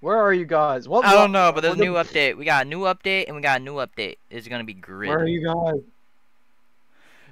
Where are you guys? What? I don't know, but there's a new the- update. We got a new update, and we got a new update. It's gonna be grid. Where are you guys?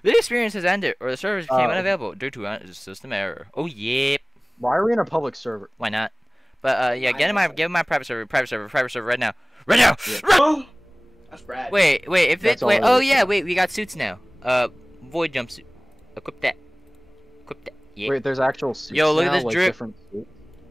The experience has ended, or the service became Oh. unavailable due to a system error. Oh yeah, Why are we in a public server? why not? But uh, yeah, get in my get in my private server, private server, private server right now, right now. Oh, that's Brad. Wait, wait, if it That's all wait, oh yeah, wait, we got suits now. Uh, void jumpsuit. Equip that. Equip that. Yeah. Wait, there's actual suits Yo, look at now, this like drip.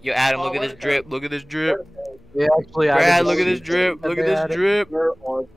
Different? Yo, Adam, Oh, look at this drip. Look at this drip. They actually Brad, the look at this drip. Look at this added- drip. Where are the codes?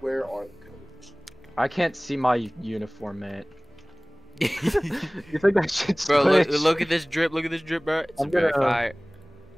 Where are the codes? I can't see my uniform, man. you think I should Bro, look, look at this drip. Look at this drip, bro. It's I'm very gonna- fire.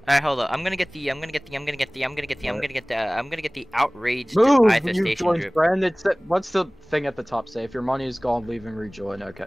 Alright, hold up. I'm gonna get the. I'm gonna get the. I'm gonna get the. I'm gonna get the. I'm What? gonna get the. I'm gonna get the outraged Move, you infestation joined drip. friend. It's what's the thing at the top say? If your money is gone, leave and rejoin. Okay.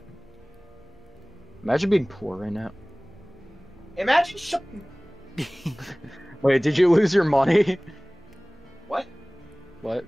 Imagine being poor right now. Imagine sh- Wait, did you lose your money? What? What?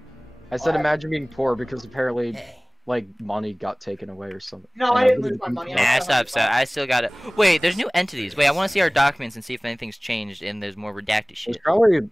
I said What? imagine being poor because apparently like money got taken away or something. No, I And didn't lose my money. Nah, I stop, stop. I still got it. Wait, there's new entities. Wait, I want to see our documents and see if anything's changed and there's more redacted There's probably a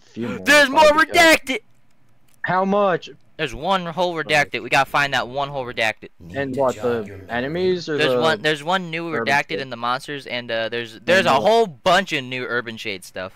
few more. There's more probably because- redacted. How much? There's one whole redacted. We gotta find that one whole redacted. And what the enemies or There's the? one. There's one new redacted shade. in the monsters, and uh, there's there's a whole bunch of new Urbanshade stuff.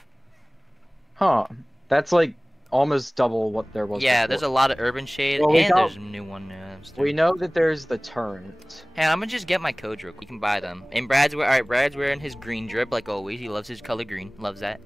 Huh? That's like almost double what there was. Yeah, before. there's a lot of Urbanshade, Well, we and got- there's a new one. Still- We know that there's the turret. Hey, I'm gonna just get my codes real quick. We can buy them. And Brad's wear. All right, Brad's wearing his green drip like always. He loves his color green. Loves that.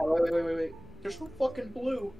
Oh, wait, wait, wait, wait, wait. There's no fucking blue.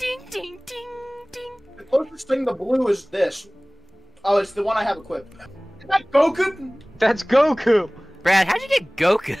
Ding ding ding ding ding. The closest thing to blue is this. Oh, it's the one I have equipped. Is that Goku? That's Goku. Brad, how'd you get Goku?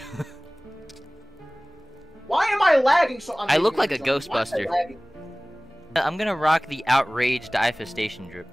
Why am I lagging so? I'm I look like a this up. Why am I Ghostbuster. Uh, I'm gonna rock the outraged infestation drip.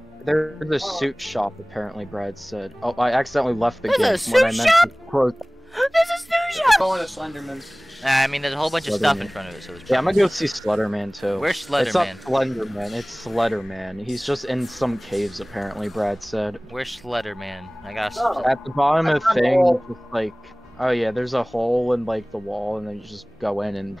There's a Oh. suit shop apparently. Brad said. Oh, I accidentally left the There's game a when I suit meant shop? to quote. There's a new shop. Going to Slenderman. I mean, there's a whole bunch of stuff in front of it, so there's Yeah, I'm gonna go see Slutterman too. Where's It's not Slutterman? Slenderman. It's Slenderman. He's just in some caves apparently. Brad said. Where's Slutterman? I got. Oh. At the bottom of the I found a thing, hole. just like, oh yeah, there's a hole in like the wall, and then you just go in, and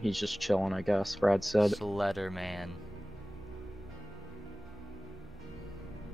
he's just chilling. I guess Brad said. Slutterman.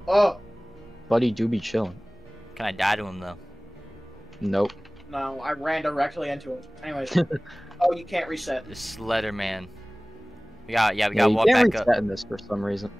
Oh Buddy do be chilling. Can I die to him though? Nope. No, I ran directly into him. Anyways. oh, you can't reset. The Slutterman. We got. Yeah, we Yeah, gotta walk can't back up. reset in this for some reason.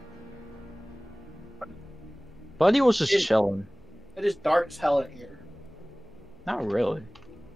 Buddy was just Dude. chilling. It is dark as hell in here. Not really.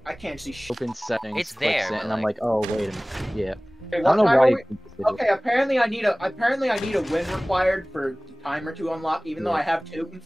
I can't see shit. Open settings. It's there, it, but, and I'm like- like, oh wait a minute. Yeah. Okay, I don't know why. are we- think this is- Okay, apparently I need a apparently I need a win required for the timer to unlock, even though I have two.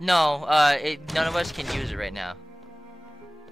No, uh, it, none of us can use it right now.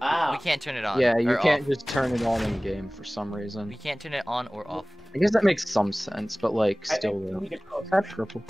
We Ah. can't turn it on. Yeah, you or can't Off. just turn it on in game for some reason. We can't turn it on or off. I guess that makes some sense, but like I still. think we need to. That triple.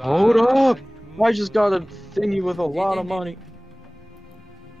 Hold up! I just got a thingy with a lot of money.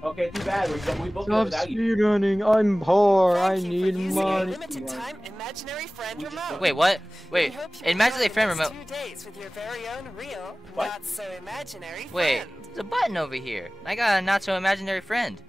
Okay, too bad. We, we both go Stop without you. speedrunning. I'm poor. I Thank you need for using money. limited time imaginary friend remote. Wait, what? Wait, hope you imaginary friend remote. Two days with your very own real, What? not so imaginary Wait, friend. there's a button over here. I got a not so imaginary friend.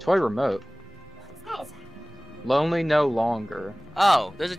Toy remote. Oh. Lonely no longer. Oh, there's a.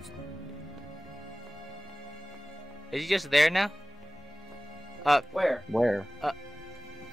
Is he just there now? Uh. Where? Where?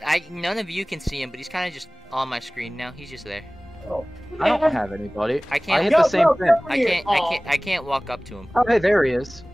I none of you can see him, but he's kind of just on my screen now. He's just there. Oh, I don't have anybody. I I can't. hit Yo, the same bro, thing. I can't. I can't. I can't walk up to him. Oh, hey, there he is.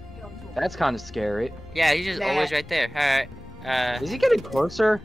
That's kind of scary. Yeah, he's just Nah. always right there. All right. Uh, Is he getting closer?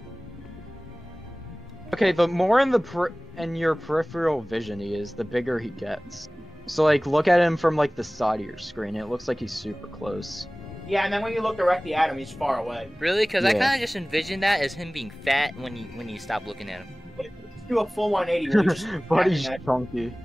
Okay, the more in the per- in your peripheral vision he is, the bigger he gets. So like, look at him from like the side of your screen. It looks like he's super close. Yeah, and then when you look directly at him, he's far away. really? Because I kind of just envisioned that as him being fat when you when you stop looking at him. Let's do a full 180. Where you just but he's snap your neck. chunky.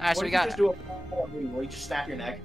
All right, so we got. just do a full 180 where you just snap your neck?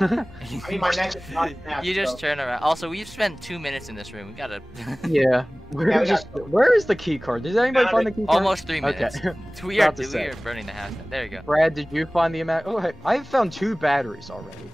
I mean, my neck is not snapped. you just so- turn around. Also, we've spent two minutes in this room. We gotta. yeah. We're Yeah, we just. Where is the key card? Did anybody find it. the key card? Almost three minutes. Okay. We are we are burning the house. down. There you go. Brad, did you find the amount? Oh, hey, I've found two batteries already.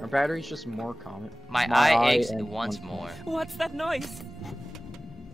Our batteries just more common? My, My eye eye aches once more. What's that noise?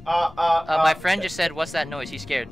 Uh, uh, Uh, my friend just said, "What's that noise?" He's scared.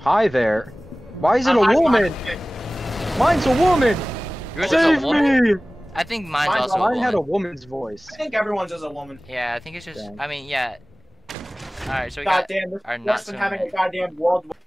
Hi there. Why is it I- a I- woman? Mine's a woman. Yours Save a woman. me. I think mine's Mine's also a Mine woman. had a woman's voice. I think everyone's is a woman. Yeah, I think it's just. Dang. I mean, yeah. All right, so we God got. damn, this our is not worse so having a goddamn world.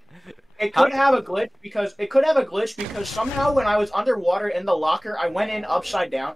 It could have a glitch because it could have a glitch because somehow when I was underwater in the locker, I went in upside down.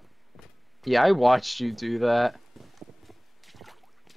Yeah, I watched you do that.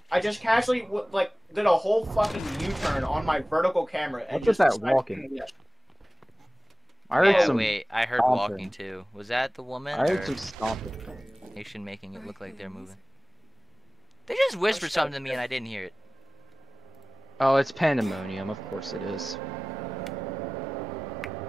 I just casually like did a whole fucking U-turn on my vertical camera and What's just with that decided to walking? Yes. I heard Yeah, some. wait. I heard stomping. walking too. Was that the woman? I heard or some stomping. nation making it look like they're moving? They just whispered something to me and I didn't hear it. Oh, it's pandemonium. Of course it is.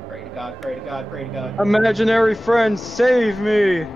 Pray to God, pray to God, pray to God. Imaginary friends, save me!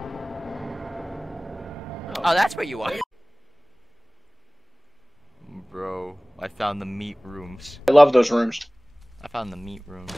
Oh, that's where you are. Bro, I found the meat rooms. I love those rooms. I found the meat rooms.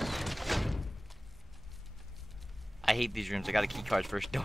I hate these rooms. I got a key card first door.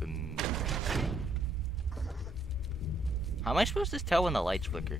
Boom. How am I supposed to tell when the lights flicker?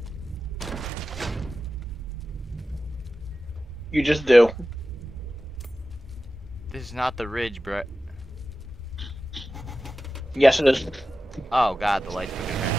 You just do. This is not the ridge, Brett. Yes, it is. Oh god, the lights flicker.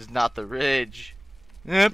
This is not the ridge. Yep.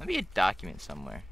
Maybe a document somewhere.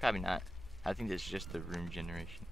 Probably not. I think this is just the room generation.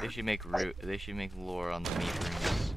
They should make root. They should make lore on the meat rooms.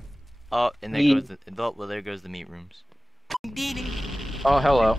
Oh, and there Meat. goes the. oh, Well, there goes the meat rooms. Ding, ding. Oh, hello.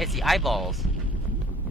It's the eyeballs.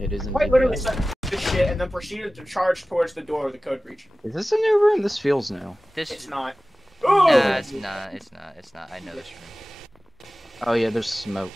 It isn't. Quite literally said this shit and then proceeded to charge towards the door of the code breach. Is this a new room? This feels new. This. It's not. Nah, it's not. It's not. It's not. I know this room. Oh yeah, there's smoke.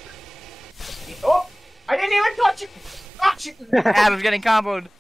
Oh! I didn't even touch it! Ah, shit! Adam's getting comboed.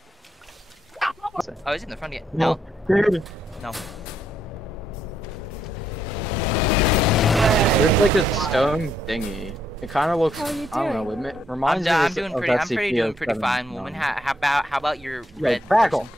Oh, he's in the front again. No. There's No. There's like a stone thingy. It kind of looks. How are you I don't know. doing? It ma- I'm, reminds me I'm of doing of pretty. I'm pretty doing pretty fine, woman. How, how about how about your Yeah, red? Fraggle. person?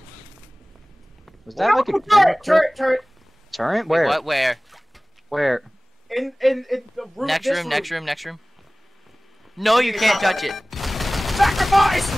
Was that like a turret, camera turret, turret! turret? Wait, Where? What? Where? Where? In, in, in the room. next this room, Next room. Next room. No, you can't touch it. Sacrifice!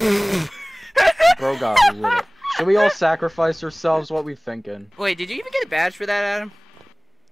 Bro got lit it. Should we all sacrifice ourselves? What we thinking? Wait, did you even get a badge for that, Adam?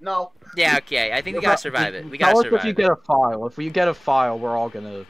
No. Yeah. Okay. I think we gotta survive it. We gotta us survive if you it. get a file. If we get a file, we're all gonna.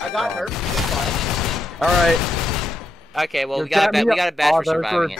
I got hurt. All right. Okay. Well, You're we got a getting we got a up. badge Oh, for surviving were- it.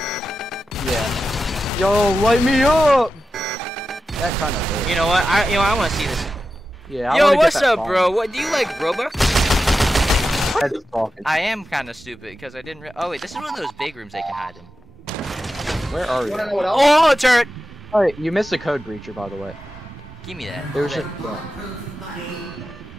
Yeah. Yo, light me up. That kind of hurt. You know what? I you know I want to see this. Yeah. I Yo, what's up, file. bro? What do you like, Robux? Head's talking. I am kind of stupid because I didn't. Re- oh wait, this is one of those big rooms they can hide in. Where are You wanna know you? what else? Oh, turret! Alright, you missed a code breacher, by the way. Give me that. There's That- a.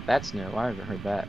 That's new. I haven't heard that.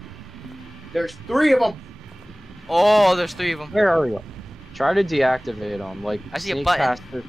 There's three of them. Oh, there's three of them. Where are you? Try to deactivate them. Like I see a button. past the.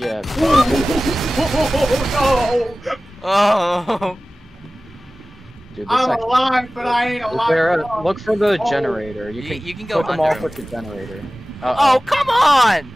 Yeah. Oh, no! Oh. Dude, I'm actually- alive, but I ain't alive. a, Oh. look for the Oh. generator. You You- can you can go click them under off 'em. with the generator. Oh, Uh-oh. come on!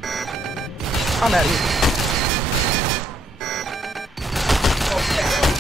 come at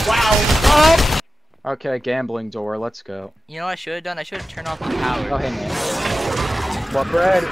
Wow. Oh! Okay, gambling door. Let's go. You know what I should have done? I should have turned off the power. Oh, hey man. What bread?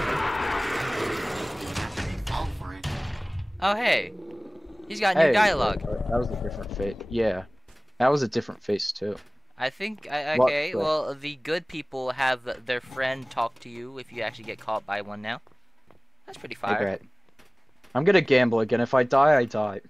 Oh, hey. He's got new dialogue. That was a different face. Yeah, that was a different face too. I think, I, okay, bread? well, the good people have their friend talk to you if you actually get caught by one now. That's pretty Hey, fire. Brad. I'm gonna gamble again. If I die, I die.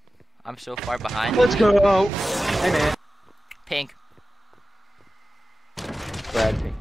I'm so far behind. Let's go. Hey man. Pink, Brad, pink,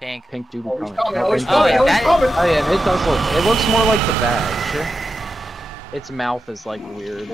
pink. pink dude Oh, coming. coming. Oh, Oh, he's pink- Oh, coming. yeah, that- he's coming. Oh yeah, it does look. It looks more like the badge. Its mouth is like weird.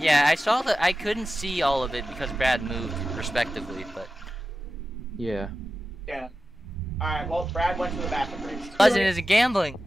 Yeah, I saw that. I couldn't see all of it because Brad moved, respectively, but. Yeah. Yeah. Alright, well, Brad went to the bathroom break. Cousin isn't gambling.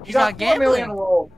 He's He's got not four million gambling.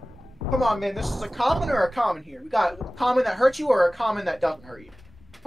Roll. Come on, man. This is a common or a common here? We got a common that hurts you or a common that doesn't hurt you?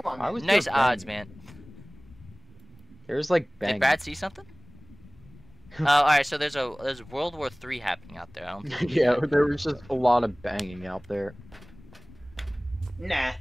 Come on, I man. was Nice there odds, man. There's like Did. Brad see something? Oh, all right. So there's a there's World War Three happening out there. I don't think yeah, there was just a lot of banging out there. Nah.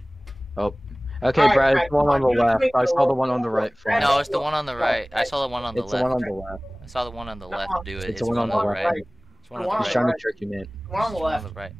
Oh. Okay, Alright, Brad, Brad, it's the one on on, the you have to left. I saw the one on the right. Brad, fine. No, it's the one on the right. I saw the one on the It's the left. one on the left. I saw the one on the left do it. it's It's the the one one on on the the right. right. It's one The on one the He's on trying right. to trick you, man. The one on the left. on the right.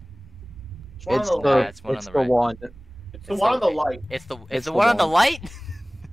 It's It's the the, Yeah, left. it's one on it's the the right. one. It's the one on the light. It's the It's it's the the one on the light.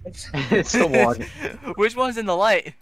It's it's the one. Which one's in the light?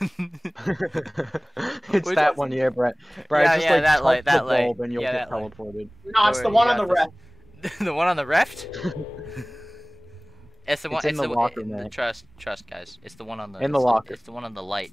it's Which that one, yeah, Brad. Brad, Yeah, just yeah, like that light, the that light. bulb and you'll Yeah, get that light. teleported. no, it's the one on the got left. the one on the left. It's the one. It's in it's the the, locker, it- the. Trust, trust, guys. It's the one on the. In the locker. It's the one on the light.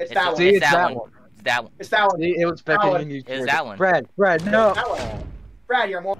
It's It's that one. See, it's it's that that one. one. It's that one. It's that one. See, it was That one. beckoning you. It's that one. Brad, Brad, no. That one. Brad, you're more.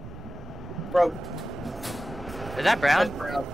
Bro. Is that brown? That's Brown.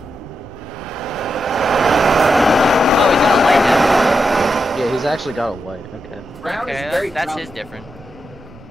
Oh, he's got a light now. Yeah, he's actually got a light. Okay. Brown Okay, is very that's brown. his different.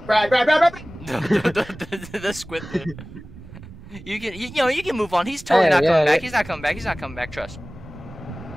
Brad, Brad, Brad, Brad. the, the, the, the squid. You can, you, you know, you can move on. He's totally Hey, not yeah, coming back. He's not coming back. He's not coming back. Trust.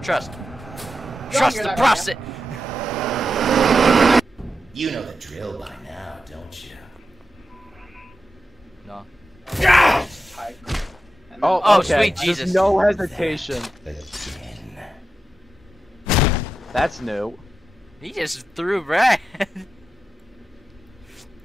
Trust. Trust the that right process. You know the drill by now, don't you? No. Oh, Oh, okay. sweet Just Jesus. no hesitation. Again. That's new. He just threw Brad.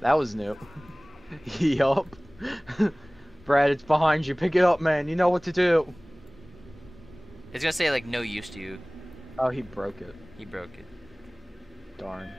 That was new. yup. Brad, it's behind you. Pick it up, man. You know what to do. it's gonna say like no use to you. Oh, he broke it. He broke it. Darn.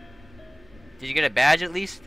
Did you get a badge at least?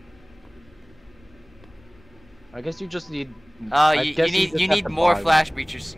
I guess you just need. Oh, you, you need just you need more buy flash breachers.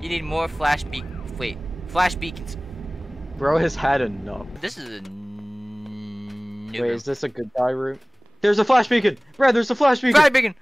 You need more flash be wait flash beacons. Bro has had enough. This is a Wait, room. is this a good guy route? There's a flash beacon! Brad, there's a flash beacon! flash beacon.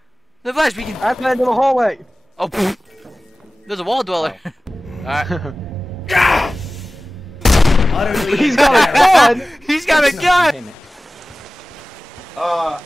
The flash beacon. At the end of the hallway! Oh, pfft. there's a wall dweller. Oh. Alright. Utterly He's got a gun! He's got a gun. Uh,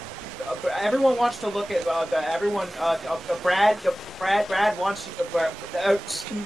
uh, everyone wants to look at uh, the, everyone. Uh, uh, uh, Brad, uh, Brad, Brad wants. Uh, Brad, uh,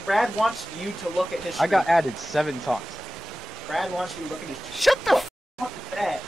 Brad wants you to look at his. I got added seven times. Brad wants you to look at his. Shut the. F- What is that?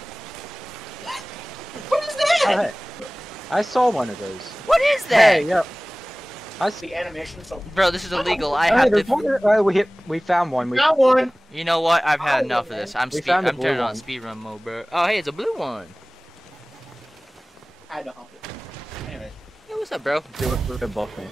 What is that? hey. I saw one of those. what is that? Hey, yep. I see. The animation. So Bro, this is illegal. I Hey, have there's to. one there- uh, we hit. We found one. We. got one. You know what? I've had Oh, enough of this. I'm speed. found a I'm blue turning on one. speedrun mode, bro. Oh, hey, it's a blue one. I had to hump it. Anyway, Hey, what's up, bro? Do it for good luck, man.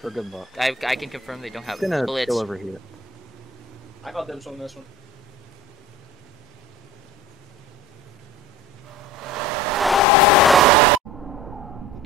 For good luck. I, I can confirm they don't have It's gonna bullets. kill over here. I got dibs on this one.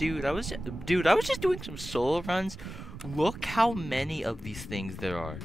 Dude, I was dude, I was just doing some solo runs. Look how many of these things there are.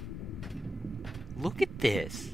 Look at this.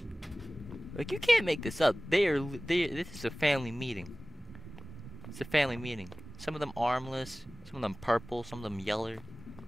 Like you can't make this up. They are they this is a family meeting. It's a family meeting. Some of them armless, some of them purple, some of them yellow,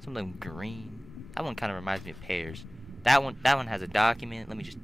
some of them green. That one kind of reminds me of pears. That one that one has a document. Let me just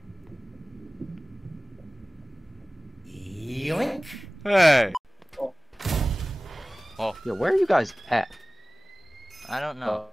Yoink. Hey. Oh. Yeah, where are you guys at? I don't know.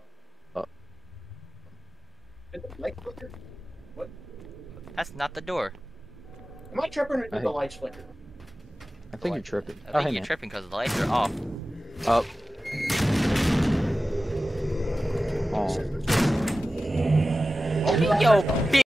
Did the light flicker? That's not the door. Am I tripping or did the hate- lights flicker? I think you're tripping. I Oh, think hey, you're man. tripping because the lights are off. Oh. Oh. Yo, bitch.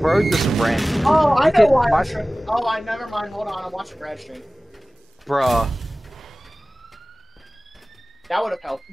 Bro just ran. Oh, I know why. I'm tripping. Oh, I never mind. Hold on, I'm watching Brad stream. Bruh. That would have helped.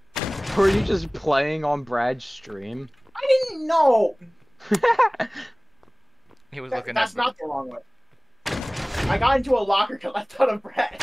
Were you just playing on Brad's stream? I didn't know. He was That- looking that's at. not the wrong way. I got into a locker because I thought of Brad.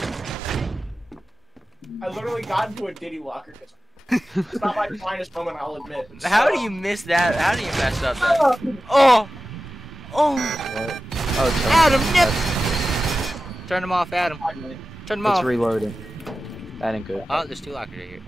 I literally got into a Diddy locker because it's not my finest moment, I'll admit. How do you miss that? How do you mess up that? Uh, oh, Oh, oh, What? Oh, Adam, nip. Turn them off, Adam. Turn them it's off. reloading. That ain't good. Oh, there's two lockers right here.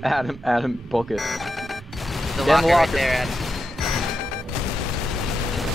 Adam, Adam, book it. The Get in the locker right there,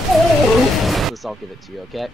Adam. This I'll give it to you, okay?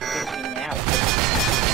now.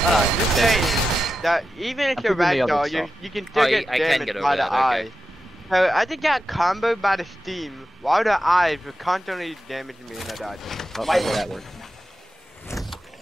Oh, this guy. that even if I'm you're thinking the ragdoll, you you can oh, still Oh, you- get I damaged get over by the that, okay. So I think got comboed by the steam while the eyes were constantly damaging me and I died. Oh, Might that worked.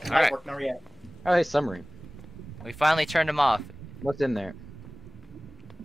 Might Alright. work, no, yeah. Oh, hey, submarine. We finally turned him off. What's in there?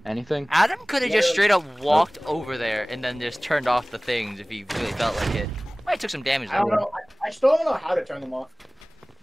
Anything? Adam could have just straight up walked over there and then just turned off the things if he really felt like it. Might took some damage I don't though. know. I, I still don't know how to turn them off.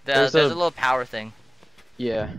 The, There's there's, a- a... little power thing. Yeah.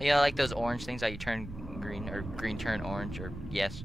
You know, like those orange things that you turn green or green turn orange or yes.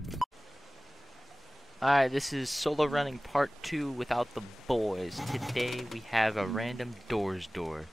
Alright, this is solo running part two without the boys. Today we have a random doors door.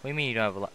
What do you mean you don't have a lot?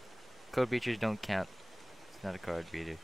Code breachers don't count. It's not a card reader.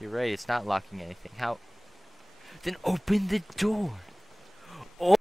You're right, it's not locking anything. How? Then open the door. Oh.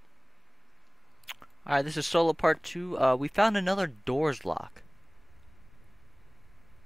Alright, this is solo part two. Uh, we found another doors lock.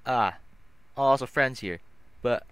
Ah, also friends here, but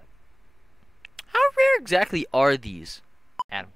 how rare exactly are these? Adam.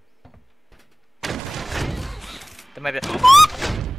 That might be.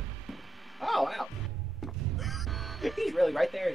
Oh, wow. He's really right there.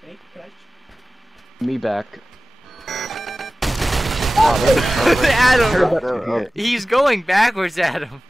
Can, he, can I just... Me back. Adam, he's going backwards, Adam.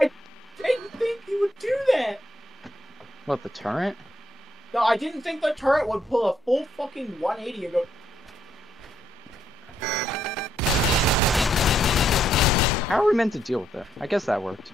I didn't think he would do that. What, the turret? No, I didn't think the turret would pull a full fucking 180 and go. How are we meant to deal with that? I guess that worked.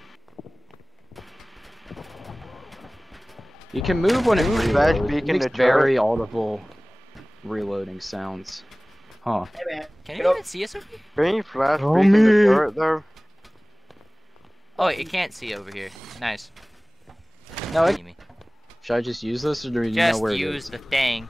You can move when it Move fast, reloads. It beacon makes the very audible reloading sounds. Huh. Hey man, Can Get you up. even see us over here? Can you flash Oh, beacon the turret though? Oh, wait, you can't see over here. Nice. No, I, You should I just use this or do you know Just where it use is? the thing.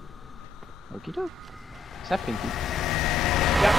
Okie doke. Is that pinky? Yep.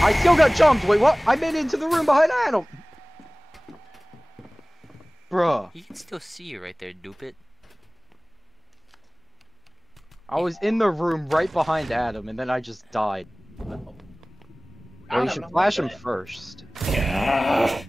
I still got jumped! Wait, what? I made it into the room behind Adam! Bruh. He can still see you right there, Doopit. I was in the room right behind Adam and then I just died. Well, don't you should flash him good first. Ah!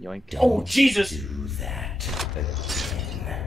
Yoink. Oh Jesus! Do that again.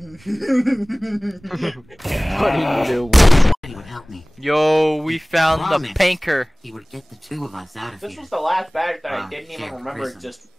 What do you do? He would help me. Yo, we found the panker. He would get the two of us out of This here. was the last badge that I Ah, didn't even remember prison. existed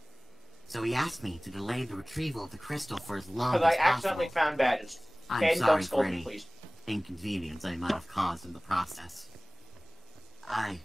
So he asked me to delay the retrieval of the crystal for as long as possible. because as I accidentally possible. found badges. I'm Can sorry don't for scold me, any please. inconvenience I might have caused in the process. I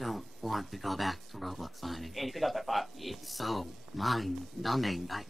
don't want to go back to Roblox mining. And you pick up that five. Yeah. It's so mind-numbing. I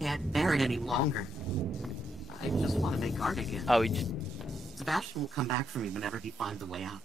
can't bear it any longer. I just want to make art again. Oh, we just Sebastian will come back for me whenever he finds a way out.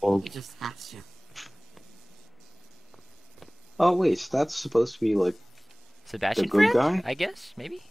Oh, He just has to. Oh wait, so that's supposed to be like Sebastian good friend? guy? I guess maybe.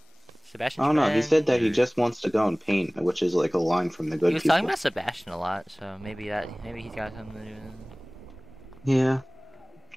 Sebastian. Oh no, he said that he just wants to go and paint, which is like a line from the good He was people. talking about Sebastian a lot, so maybe that maybe he's got something to do. with it. Yeah.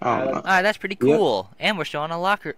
Oh, Uh. Alright, that's pretty Yep. cool. And we're showing a locker.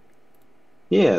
yeah.